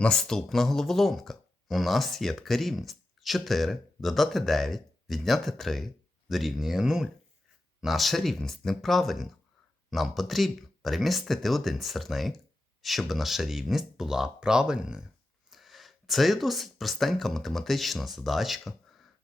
Наступна головоломка. У нас є така рівність. 4 додати 9, відняти 3 дорівнює 0. Наша рівність неправильна. Нам потрібно перемістити один сірник, щоб наша рівність була правильною. Це є досить простенька математична задачка,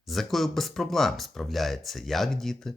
з якою без проблем справляються як діти,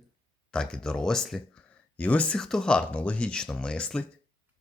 так і дорослі. І усі, хто гарно логічно мислить,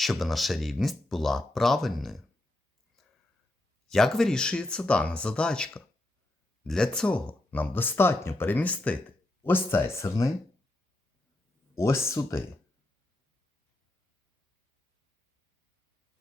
щоб наша рівність була правильною. Як вирішується дана задачка? Для цього нам достатньо перемістити ось цей сирник ось сюди.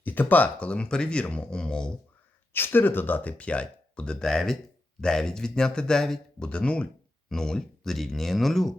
І тепер, коли ми перевіримо умову, 4 додати 5 буде 9, 9 відняти 9 буде 0. 0 дорівнює 0.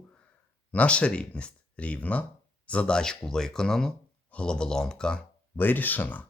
Наша рівність рівна, задачку виконано, головоломка вирішена.